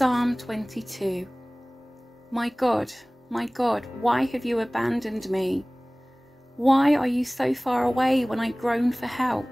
Psalm 22 My God, my God, why have you abandoned me? Why are you so far away when I groan for help?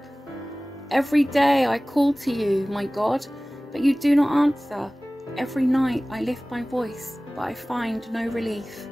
Every day I call to you, my God, but you do not answer. Every night I lift my voice, but I find no relief.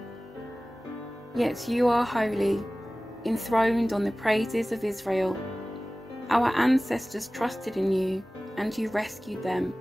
Yet you are holy, enthroned on the praises of Israel. Our ancestors trusted in you, and you rescued them.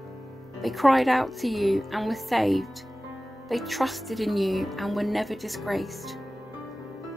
They cried out to you and were saved. They trusted in you and were never disgraced.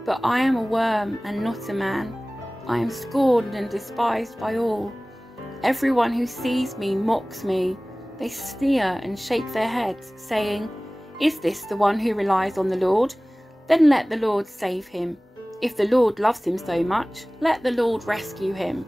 But I am a worm and not a man. I am scorned and despised by all. Everyone who sees me mocks me. They sneer and shake their heads, saying, Is this the one who relies on the Lord? Then let the Lord save him. If the Lord loves him so much, let the Lord rescue him.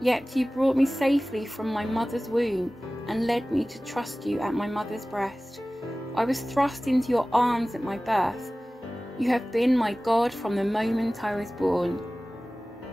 Yet you brought me safely from my mother's womb and led me to trust you at my mother's breast. I was thrust into your arms at my birth. You have been my God from the moment I was born.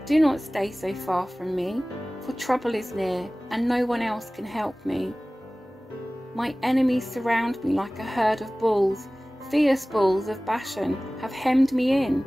Do not stay so far from me, for trouble is near, and no one else can help me. My enemies surround me like a herd of bulls. Fierce bulls of Bashan have hemmed me in.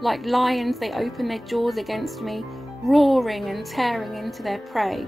Like lions, they open their jaws against me roaring and tearing into their prey.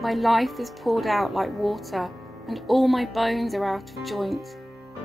My life is poured out like water, and all my bones are out of joint.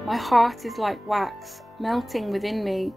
My heart is like wax, melting within me.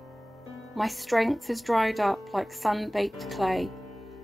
My strength is dried up like sun-baked clay.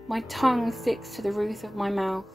My tongue sticks to the roof of my mouth.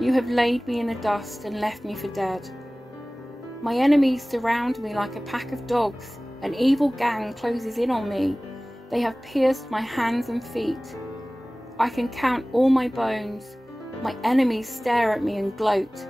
You have laid me in the dust and left me for dead. My enemies surround me like a pack of dogs. An evil gang closes in on me. They have pierced my hands and feet. I can count all my bones. My enemies stare at me and gloat.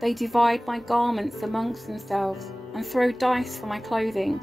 They divide my garments amongst themselves and throw dice for my clothing.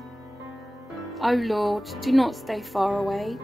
O Lord, do not stay far away.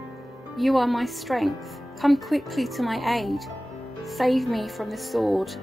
You are my strength. Come quickly to my aid. Save me from the sword.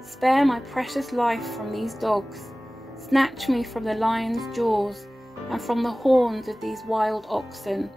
Spare my precious life from these dogs. Snatch me from the lion's jaws and from the horns of these wild oxen.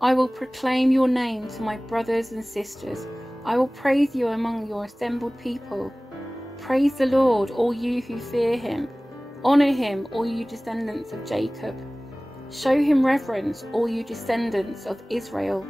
I will proclaim your name to my brothers and sisters. I will praise you among your assembled people. Praise the Lord, all you who fear him. Honour him, all you descendants of Jacob. Show him reverence, all you descendants of Israel.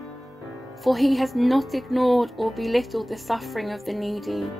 For he has not ignored or belittled the suffering of the needy.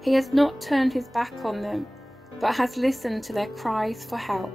He has not turned his back on them, but has listened to their cries for help.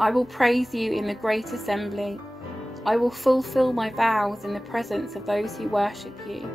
I will praise you in the great assembly. I will fulfill my vows in the presence of those who worship you.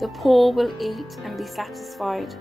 The poor will eat and be satisfied.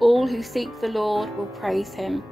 All who seek the Lord will praise him.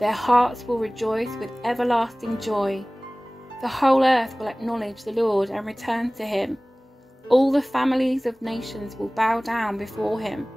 Their hearts will rejoice with everlasting joy. The whole earth will acknowledge the Lord and return to him. All the families of nations will bow down before him.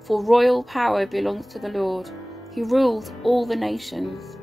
For royal power belongs to the Lord. He rules all the nations.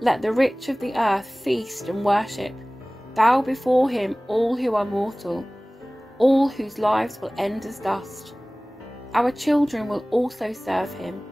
Let the rich of the earth feast and worship Bow before him all who are mortal, all whose lives will end as dust. Our children will also serve him.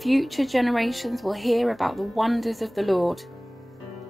Future generations will hear about the wonders of the Lord.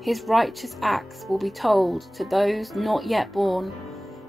His righteous acts will be told to those not yet born.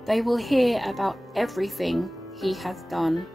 They will hear about everything he has done.